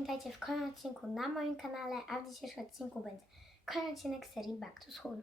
witajcie w kolejnym odcinku na moim kanale, a w dzisiejszym odcinku będzie kolejny odcinek serii Back to School.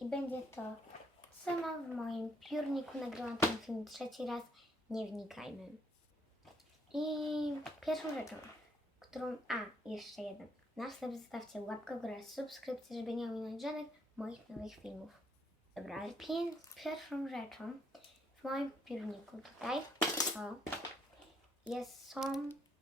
I będzie to sama w moim piórniku, nagrałam ten film trzeci raz, nie wnikajmy. I pierwszą rzeczą, którą, a jeszcze jeden, na wstęp zostawcie łapkę w górę, subskrypcję, żeby nie ominąć żadnych moich nowych filmów. Dobra, ale pierwszą rzeczą w moim piórniku tutaj, o, jest, są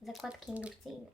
zakładki indukcyjne.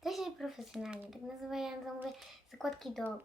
To się profesjonalnie tak nazywa, ja mówię zakładki do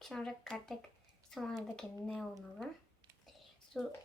książek, kartek. Są one takie neonowe.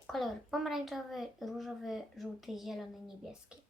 Kolor pomarańczowy, różowy, żółty, zielony, niebieski.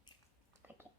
Takie.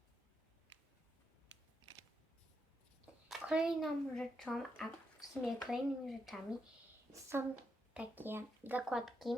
Kolejną rzeczą, a w sumie kolejnymi rzeczami są takie zakładki,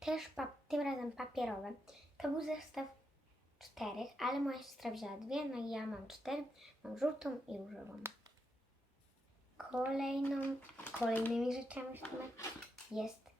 też tym razem papierowe. To był zestaw czterech, ale moja siostra wzięła dwie, no i ja mam cztery. Mam żółtą i różową. Kolejną, kolejnymi rzeczami jest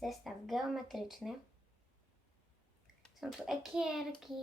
zestaw geometryczny. Są tu ekierki,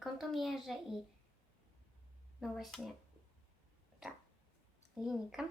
kątomierze i no właśnie ta linijka.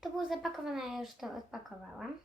To było zapakowane, ja już to odpakowałam.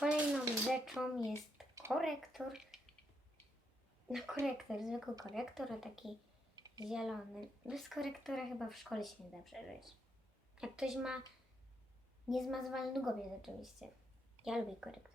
Kolejną rzeczą jest korektor na korektor, zwykły korektor, a taki zielony. Bez korektora chyba w szkole się nie da przeżyć. Jak ktoś ma niezmazowany długopies oczywiście. Ja lubię korektor.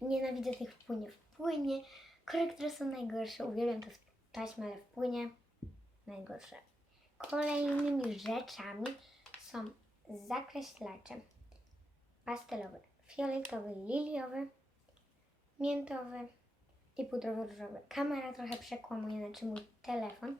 Nienawidzę tych w płynie. W płynie korektory są najgorsze. Uwielbiam to w taśmie, ale w płynie najgorsze. Kolejnymi rzeczami są zakreślacze pastelowy, fioletowy, liliowy, miętowy, i pudrowo różowe. Kamera trochę przekłamuje, znaczy mój telefon,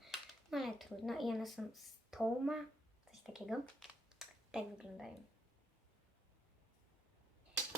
no ale trudno. I one są z Toma, coś takiego. Tak wyglądają.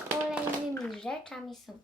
Kolejnymi rzeczami są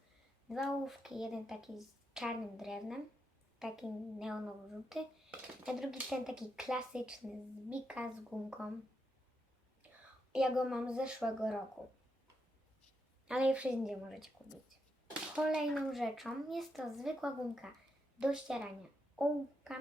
dwa ołówki, jeden taki z czarnym drewnem, taki neonowo-żółty, a drugi ten taki klasyczny z bika z gumką. Ja go mam z zeszłego roku, ale je wszędzie możecie kupić. Kolejną rzeczą jest to zwykła gumka do ścierania ołówka.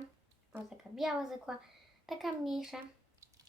O, taka biała zwykła, taka mniejsza,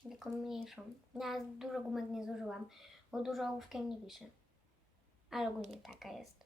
taką mniejszą. Ja dużo gumek nie zużyłam, bo dużo ołówkiem nie piszę. Ale ogólnie taka jest.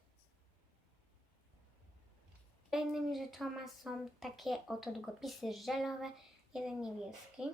Kolejnymi rzeczoma są takie oto długopisy żelowe. Jeden niebieski,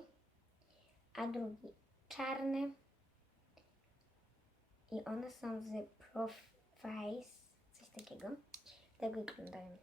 a drugi czarny. I one są z Profice takiego. Tak wyglądają.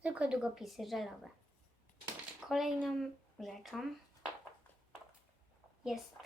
Zwykłe długopisy żelowe. Kolejną rzeczą jest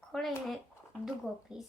kolejny długopis.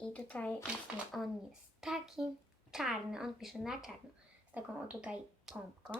I tutaj właśnie on jest taki czarny, on pisze na czarno, z taką o tutaj pompką.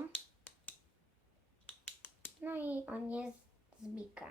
No i on jest z bika.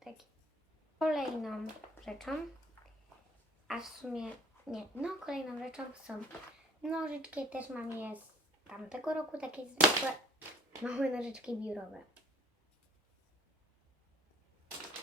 Taki. Kolejną rzeczą a w sumie nie. No, kolejną rzeczą są nożyczki. Też mam je z tamtego roku, takie zwykłe małe nożyczki biurowe.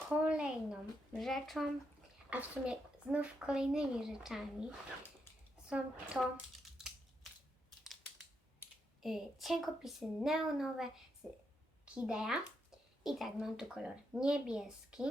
Kolejną rzeczą, a w sumie znów kolejnymi rzeczami są to y, cienkopisy neonowe z Kidea. I tak, mam tu kolor niebieski,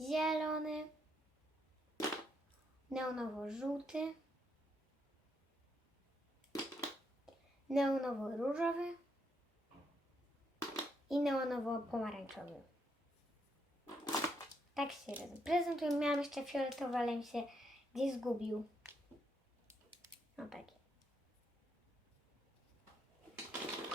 zielony, neonowo-żółty, neonowo-różowy i neonowo-pomarańczowy. Tak się razem prezentują. Miałam jeszcze fioletowy, ale mi się gdzieś zgubił. No taki.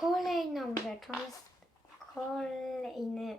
Kolejną rzeczą jest kolejny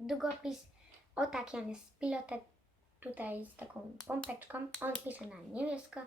długopis. O taki on jest z tutaj z taką pompeczką. On pisze na niebiesko.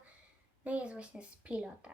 No i jest właśnie z pilota.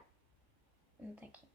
No taki.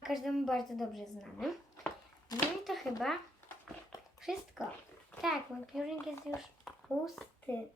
Każdemu bardzo dobrze znany. No i to chyba wszystko. Tak, mój piórnik jest już pusty.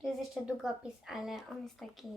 To jest jeszcze długopis, ale on jest taki...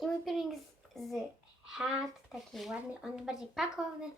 I mój piórnik jest z hat, taki ładny. On jest bardziej pakowny.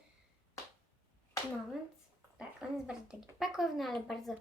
No więc tak, on jest bardziej taki pakowny, ale bardzo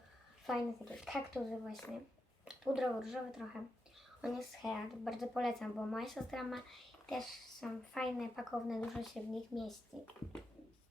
fajny, takie kaktusy właśnie. Pudrowo-różowy trochę. On jest Heat, bardzo polecam, bo moja siostra ma też są fajne, pakowne, dużo się w nich mieści.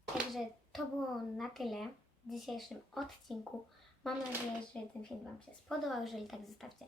Także to było na tyle w dzisiejszym odcinku. Mam nadzieję, że ten film Wam się spodobał. Jeżeli tak, zostawcie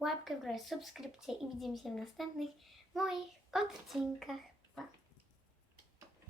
łapkę w górę, subskrypcję i widzimy się w następnych moich odcinkach.